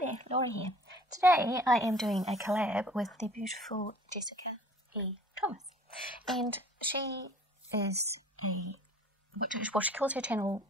Hi there, Laura here. Today I am doing a collab with the beautiful Jessica E. Thomas. And she is a, well, she calls her channel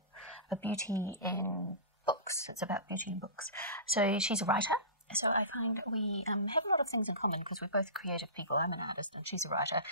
a beauty in books. It's about beauty in books. So she's a writer. So I find we um, have a lot of things in common because we're both creative people. I'm an artist and she's a writer.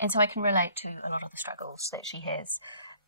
And so I can relate to a lot of the struggles that she has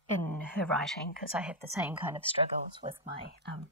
in her writing because I have the same kind of struggles with my um,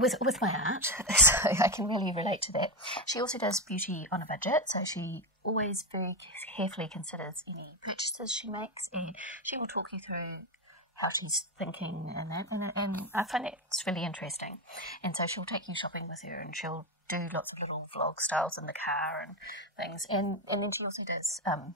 with with my art, so I can really relate to that. She also does beauty on a budget, so she always very carefully considers any purchases she makes, and she will talk you through how she's thinking and that, and, and I find it's really interesting. And so she'll take you shopping with her, and she'll do lots of little vlog styles in the car and things, and and then she also does um,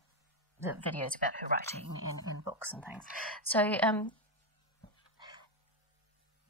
the videos about her writing and, and books and things. So um,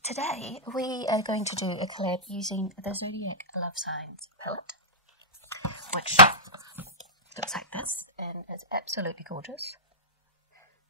Today we are going to do a collab using the Zodiac Love Signs palette, which looks like this and it's absolutely gorgeous.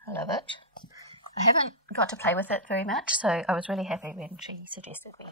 I love it. I haven't got to play with it very much, so I was really happy when she suggested we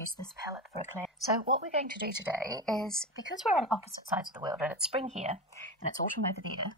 use this palette for a collab. So what we're going to do today is, because we're on opposite sides of the world, and it's spring here, and it's autumn over there,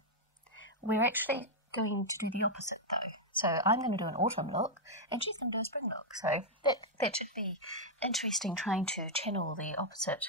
we're actually going to do the opposite though. So I'm going to do an autumn look, and she's going to do a spring look. So that that should be interesting. Trying to channel the opposite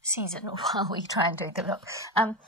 season while we try and do the look. Um,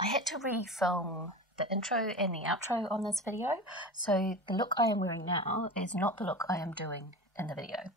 I had to refilm the intro and the outro on this video, so the look I am wearing now is not the look I am doing in the video,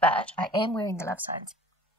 but I am wearing the Love Signs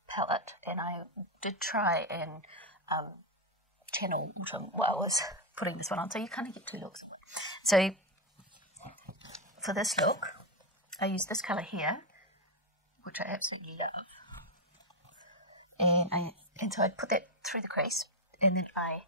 palette, and I did try and um, channel autumn while I was putting this one on, so you kind of get two looks. So for this look, I use this colour here, which I absolutely love. And, I, and so I put that through the crease, and then I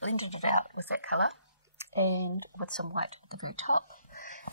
blended it out with that colour, and with some white at the very top.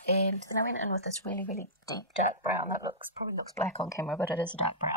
And then I went in with this really, really deep dark brown that looks probably looks black on camera, but it is a dark brown.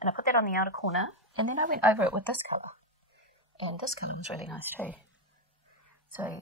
And I put that on the outer corner, and then I went over it with this colour. And this colour was really nice too. So I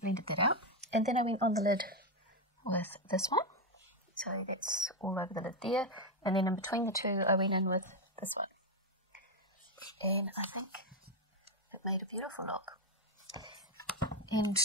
blended that out. And then I went on the lid with this one. So that's all over the lid there. And then in between the two, I went in with this one. And I think it made a beautiful look. And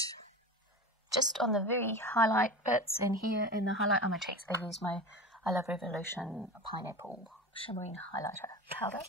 just on the very highlight bits and here in the highlight on my cheeks, I use my I Love Revolution Pineapple Shimmering Highlighter Powder.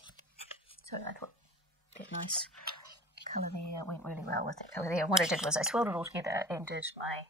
So I thought that nice colour there went really well with that colour there. What I did was I swirled it all together and did my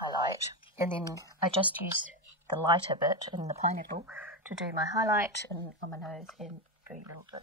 highlight. And then I just used the lighter bit in the pineapple to do my highlight and on my nose and very little bit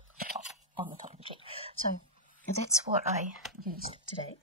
on the top of the cheek. So that's what I used today.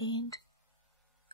And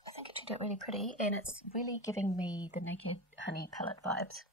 I think it turned out really pretty and it's really giving me the Naked Honey palette vibes.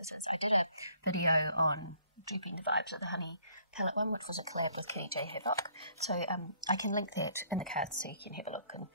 A video on duping the vibes of the honey palette one, which was a collab with Kitty J Havoc. So um, I can link that in the cards so you can have a look and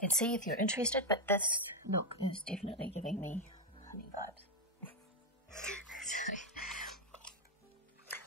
and see if you're interested, but this look is definitely giving me honey vibes. so,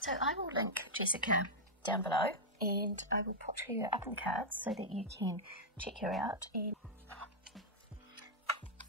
so I will link Jessica down below and I will put her up in the cards so that you can check her out. And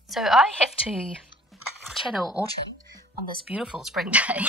so I have to channel Autumn on this beautiful spring day.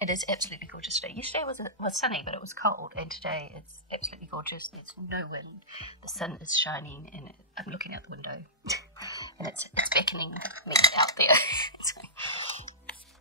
It is absolutely gorgeous today. Yesterday was, was sunny, but it was cold, and today it's absolutely gorgeous. There's no wind, the sun is shining, and I'm looking out the window, and it's, it's beckoning me out there. so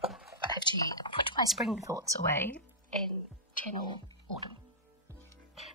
I have to put my spring thoughts away and channel autumn.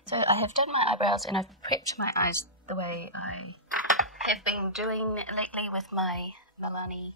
So I have done my eyebrows, and I've prepped my eyes the way I have been doing lately with my Milani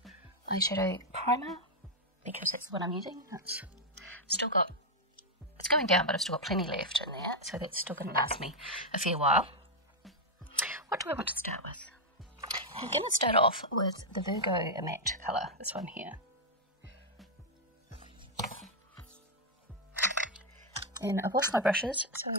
eyeshadow primer because that's what I'm using. It's still got, it's going down, but I've still got plenty left in there, so that's still going to last me a fair while. What do I want to start with? I'm going to start off with the Virgo matte colour, this one here. And I've lost my brushes, so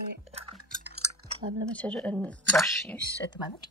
I'm limited in brush use at the moment.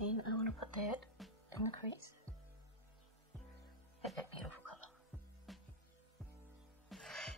And I want to put that in the crease. Look at that beautiful colour.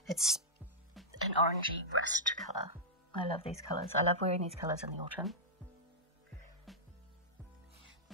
It's an orangey rust colour. I love these colours. I love wearing these colours in the autumn.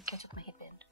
Catch up my headband.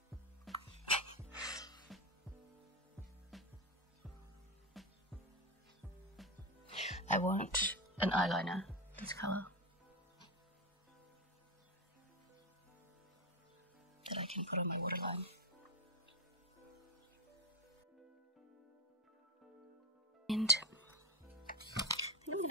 I want an eyeliner this colour that I can put on my waterline.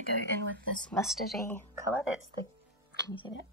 Go in with this mustardy colour. That's the, can you see that?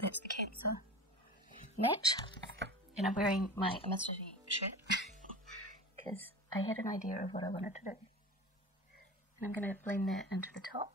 That's the Cancer matte. And I'm wearing my mustardy shirt because I had an idea of what I wanted to do. And I'm going to blend that into the top.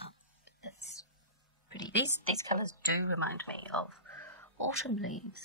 Oh, it's pretty. These, these colours do remind me of autumn leaves.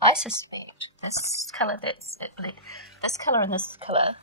I suspect this colour that's this colour and this colour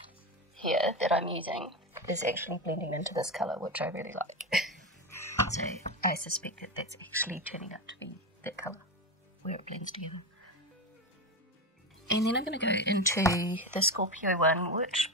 here that I'm using is actually blending into this colour, which I really like. so I suspect that that's actually turning out to be that colour, where it blends together. And then I'm going to go into the Scorpio one, which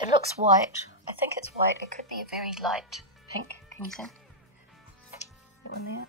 it looks white. I think it's white. It could be a very light pink. Can you see that one there?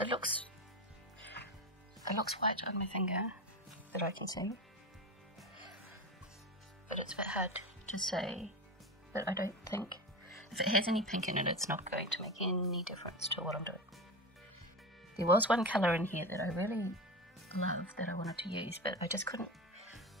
It looks it looks white on my finger that I can see. But it's a bit hard to say, but I don't think if it has any pink in it, it's not going to make any difference to what I'm doing. There was one colour in here that I really love that I wanted to use, but I just couldn't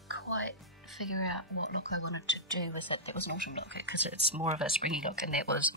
quite figure out what look I wanted to do with it. That was an autumn look because it's more of a springy look, and that was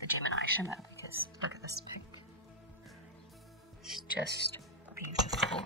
the Gemini shimmer. Because look at this pink, it's just beautiful.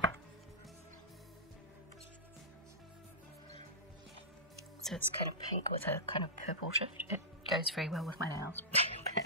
So it's kind of pink with a kind of purple shift. It goes very well with my nails.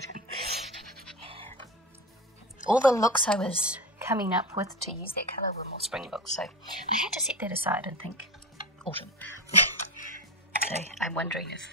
All the looks I was coming up with to use that colour were more springy looks, so I had to set that aside and think autumn. so I'm wondering if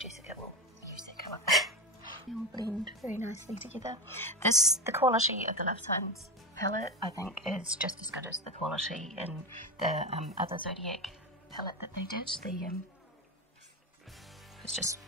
Jessica will use that colour. they all blend very nicely together. This, the quality of the Love Signs palette, I think, is just as good as the quality in the um, other Zodiac palette that they did. The um, was just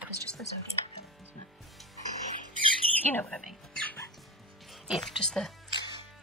it was just the zodiac wasn't it? You know what I mean. Yeah, just the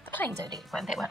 the plain zodiac one, that one.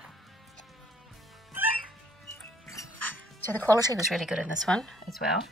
So the quality was really good in this one as well.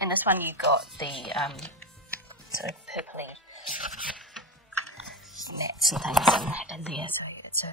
In this one you got the um, sort of purpley mattes and things in, in there, so it's a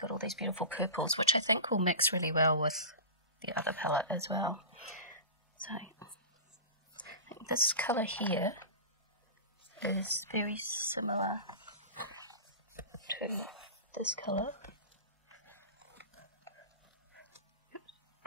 got all these beautiful purples, which I think will mix really well with the other palette as well. So this colour here is very similar to this colour.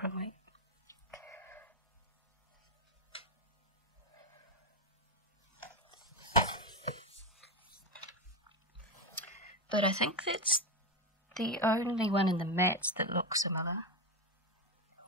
Right. But I think that's the only one in the mattes that looks similar.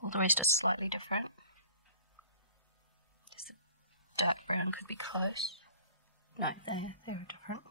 All the rest are slightly different dark brown could be close. No, they're, they're different.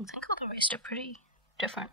I think all the rest are pretty different.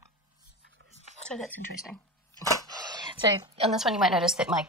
So that's interesting. So on this one you might notice that my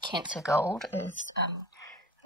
Cancer Gold is um,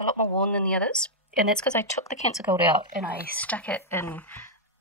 a lot more worn than the others. And that's because I took the Cancer Gold out and I stuck it in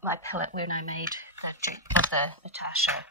my palette when I made the dupe of the Natasha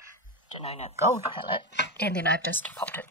Denona Gold palette. And then I've just popped it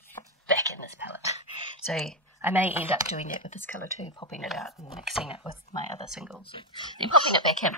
back in this palette. So I may end up doing that with this colour too, popping it out and mixing it with my other singles, then popping it back in.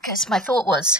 Because my thought was,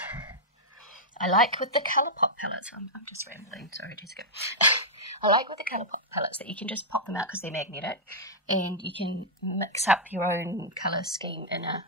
I like with the Colourpop palettes, I'm, I'm just rambling, sorry Jessica. I like with the Colourpop palettes that you can just pop them out because they're magnetic and you can mix up your own colour scheme in a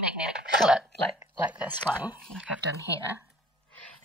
magnetic palette like, like this one, like I've done here.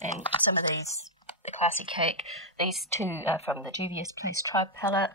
And some of these, the Classy Cake, these two are from the Juvia's Place Tribe palette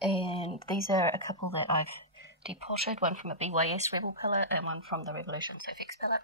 and these are a couple that I've depotted, one from a BYS Rebel palette and one from the Revolution Soph X palette.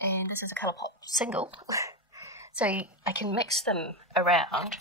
And this is a Colourpop single. so I can mix them around,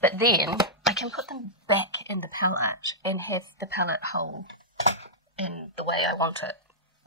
but then I can put them back in the palette and have the palette hold in the way I want it.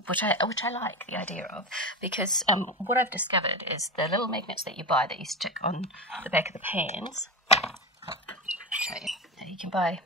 Which I which I like the idea of because um, what I've discovered is the little magnets that you buy that you stick on the back of the pans. Okay, you can buy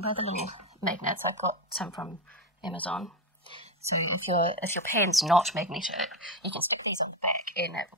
buy the little magnets. I've got some from Amazon. So if your if your pan's not magnetic, you can stick these on the back and it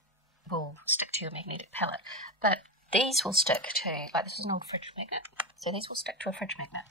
will stick to your magnetic palette. But these will stick to, like this is an old fridge magnet, so these will stick to a fridge magnet.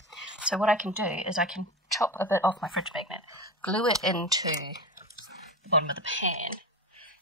So what I can do is I can chop a bit off my fridge magnet, glue it into the bottom of the pan,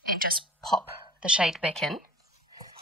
and just pop the shade back in.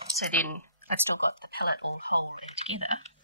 So then I've still got the palette all whole and together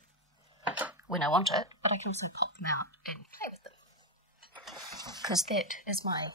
when I want it, but I can also pop them out and play with them. Because that is my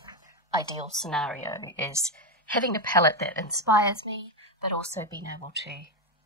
ideal scenario, is having a palette that inspires me, but also being able to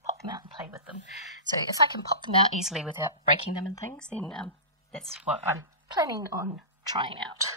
pop them out and play with them. So if I can pop them out easily without breaking them and things, then um, that's what I'm planning on trying out.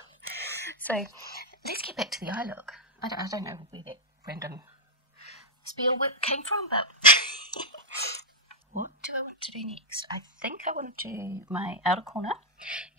So let's get back to the eye look. I don't, I don't know where that random spiel came from, but do next? I think I want to do my outer corner,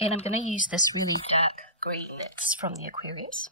and I'm going to use this really dark green that's from the Aquarius.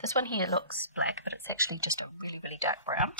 This one here looks black, but it's actually just a really, really dark brown.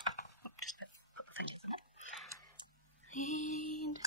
Just put, put the fingers in it. And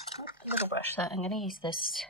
a little brush. So I'm going to use this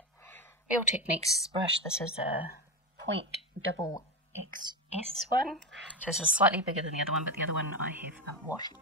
Real Techniques brush. This is a point double XS one. So this is slightly bigger than the other one, but the other one I have um, washed.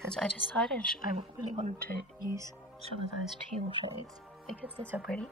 Because I decided I really wanted to use some of those teal shades because they're so pretty.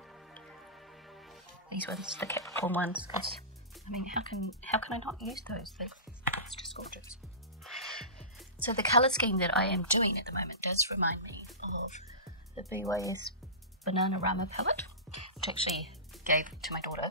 These ones, the Capricorn ones, because I mean, how can how can I not use those? They're, it's just gorgeous. So the colour scheme that I am doing at the moment does remind me of the BYS Bananarama palette, which I actually gave to my daughter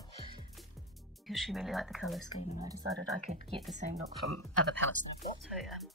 because she really liked the colour scheme and I decided I could get the same look from other palettes. So um,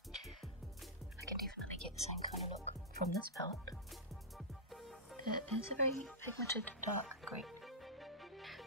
same kind of look from this palette. It is a very pigmented dark green.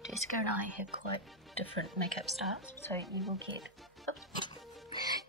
Jessica and I have quite different makeup styles, so you will get oops,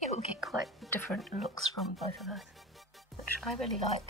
you will get quite different looks from both of us, which I really like.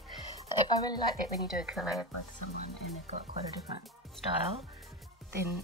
I really like that when you do a collab with someone and they've got quite a different style, then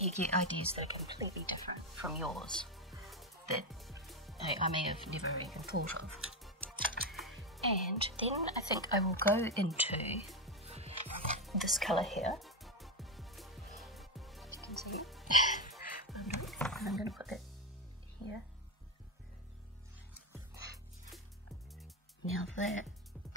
you get ideas that are completely different from yours that I, I may have never even thought of. And then I think I will go into this colour here see. and I'm going to put it here. Now that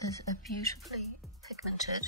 is a beautifully pigmented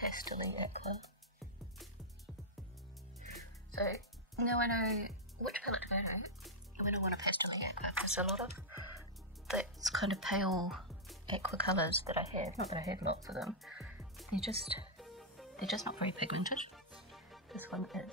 pastely ochre. So now I know which palette to go when I want a pastely ochre. There's a lot of those kind of pale aqua colours that I have, not that I have lots of them, they're just, they're just not very pigmented this one is.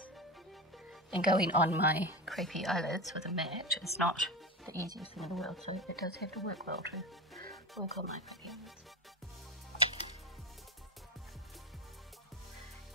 And going on my crepey eyelids with a matte is not the easiest thing in the world, so it does have to work well to work on my crepey eyelids.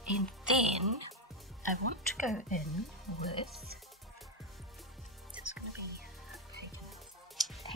And then I want to go in with.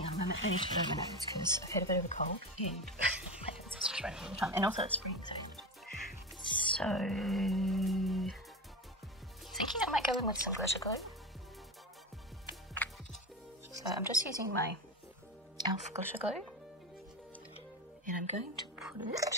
Hang on a moment, I need to blow my nose because I've had a bit of a cold and my nose is just running all the time. And also it's spring, so I'm thinking I might go in with some glitter glue. So I'm just using my e.l.f. glitter glue. And I'm going to put it,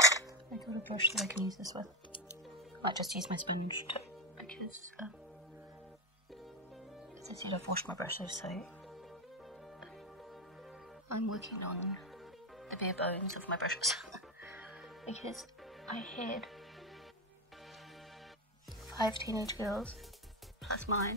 I got a brush that I can use this with. I might just use my sponge tip because, uh, as I said, I've washed my brushes, so I'm working on the bare bones of my brushes. because I had five teenage girls plus mine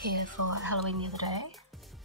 here for Halloween the other day,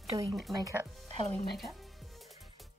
doing makeup, Halloween makeup,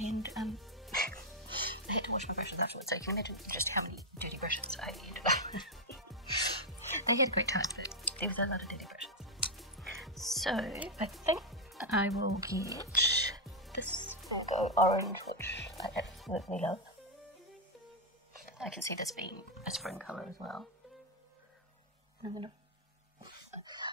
and um, I had to wash my brushes afterwards, so you can imagine just how many dirty brushes I had. I had a great time, but there was a lot of dirty brushes. So I think I will get this orange, which I absolutely love. I can see this being a spring colour as well. I'm gonna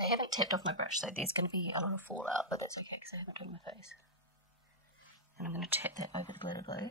I haven't tapped off my brush, so there's going to be a lot of fallout, but that's okay because I haven't done my face. And I'm going to tap that over the glitter glue.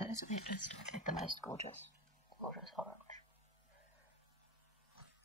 Isn't that just like the most gorgeous, gorgeous orange?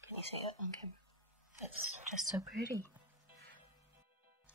Can you see it on camera? It's just so pretty.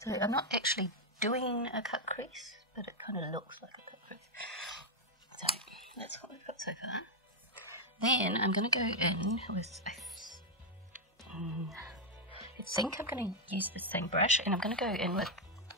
So I'm not actually doing a cut crease, but it kind of looks like a cut crease. So that's what we've got so far. Then I'm going to go in with, I mm, I think I'm going to use the same brush and I'm going to go in with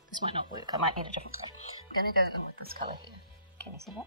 this might not work. I might need a different brush. I'm going to go in with this colour here. Can you see that?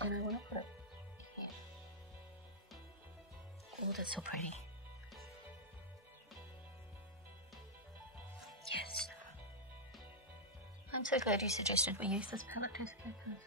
And I want to put it here. Oh, that's so pretty. I'm so glad you suggested we use this palette test because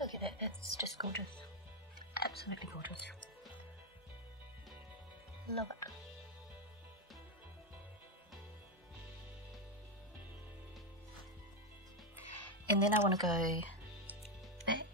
look at it, it's just gorgeous. Absolutely gorgeous. Love it. And then I want to go back.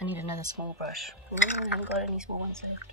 I need another small brush. I haven't got any small ones left.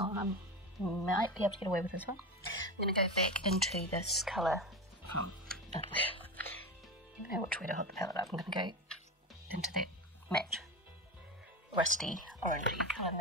Oh, I might be able to get away with this one. I'm going to go back into this colour. Hmm. I don't know which way to hold the palette up. I'm going to go into that matte, rusty, orangey colour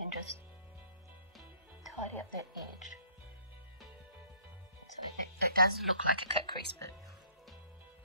and just tidy up that edge. So it, it does look like a cut crease, but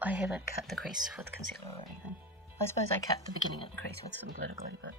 I haven't cut the crease with concealer or anything. I suppose I cut the beginning of the crease with some glitter glue, but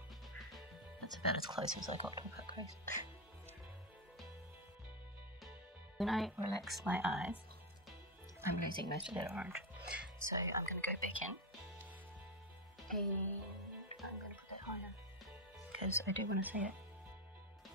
that's about as close as I got to a cut crease. when I relax my eyes, I'm losing most of that orange. So I'm going to go back in and I'm going to put that higher because I do want to see it.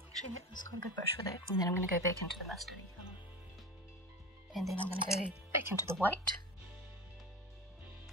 Actually, that's quite a good brush for that. And then I'm going to go back into the mustardy colour. And then I'm going to go back into the white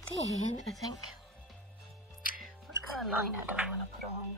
then I think, what colour liner do I want to put on?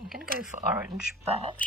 I'm going to go for orange, but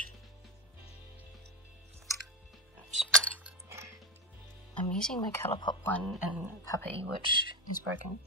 I'm using my Colourpop one and Puppy, which is broken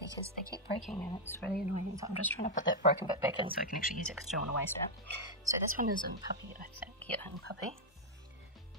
because they keep breaking and it's really annoying. So I'm just trying to put that broken bit back in so I can actually use it because I don't want to waste it. So this one is in Puppy, I think. Yeah, in Puppy.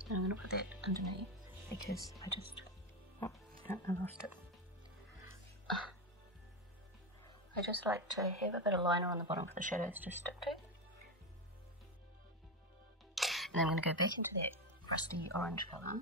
And I'm going to put that underneath because I just oh, I lost it. I just like to have a bit of liner on the bottom for the shadows to stick to. And I'm going to go back into that rusty orange colour.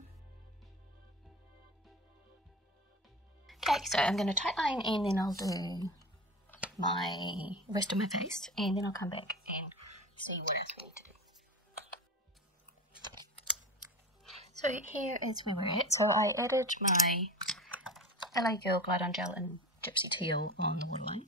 Okay, so I'm going to tightline and then I'll do my rest of my face and then I'll come back and see what else we need to do. So here is where we're at. So I added my LA Girl Glide on Gel in Gypsy Teal on the waterline.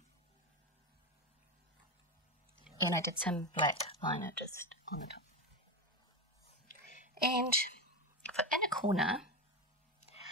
And I did some black liner just on the top. And for inner corner,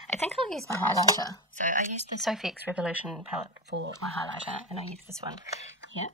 I think I'll use my highlighter. So I used the Sophie X Revolution palette for my highlighter, and I use this one here.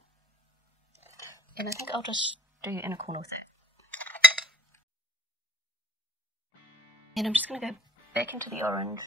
And I think I'll just do in inner corner with it. And I'm just going to go back into the orange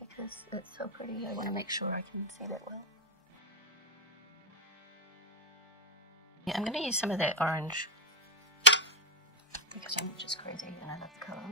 because it's so pretty. I want to make sure I can see that well. Yeah, I'm going to use some of that orange because I'm just crazy and I love the colour.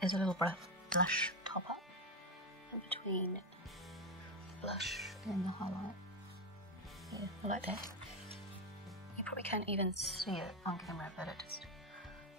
There's a little blush topper in between the blush and the highlight. Yeah, I like that. You probably can't even see it on camera, but it just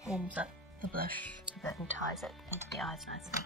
warms up the blush a bit and ties it into the eyes nicely.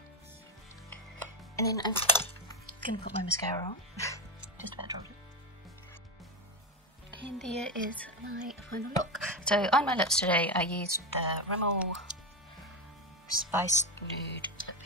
And then I'm gonna put my mascara on. Just about dropped it. And there is my final look. So on my lips today I used the Rimmel Spice Nude Lip.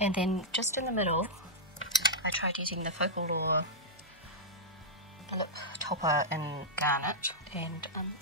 And then just in the middle I tried using the Focallure lip topper in Garnet and um,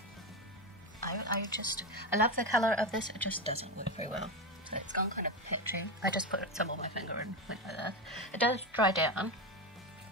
I, I just, I love the colour of this, it just doesn't work very well. So it's gone kind of patchy. I just put some on my finger and went like that. It does dry down.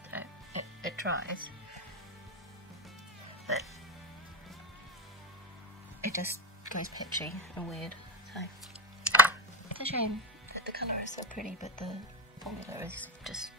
So it, it dries. But it just goes patchy and weird. So it's a shame the colour is so pretty but the formula is just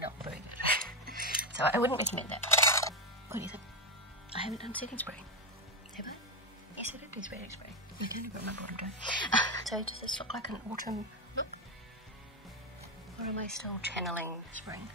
not very good. so I wouldn't recommend that. What do you think? I haven't done setting spray. Have I? Yes, I did do setting spray. I don't even remember what I'm doing. so does this look like an autumn look? Or am I still channeling spring?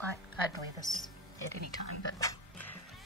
I, I'd wear this at any time, but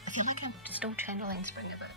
I feel like I'm still channeling spring a bit.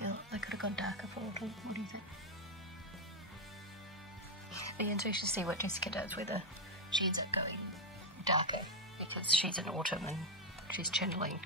I feel I could have gone darker for a little. What do you think? Be interested to see what Jessica does, whether she ends up going darker because she's in autumn and she's channeling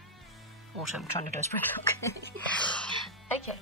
autumn trying to do a spring look. okay.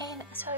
And so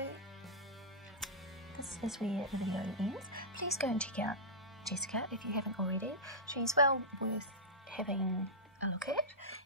this is where the video ends. Please go and check out Jessica if you haven't already. She's well worth having a look at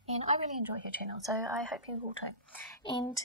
and I really enjoy her channel so I hope you will too. And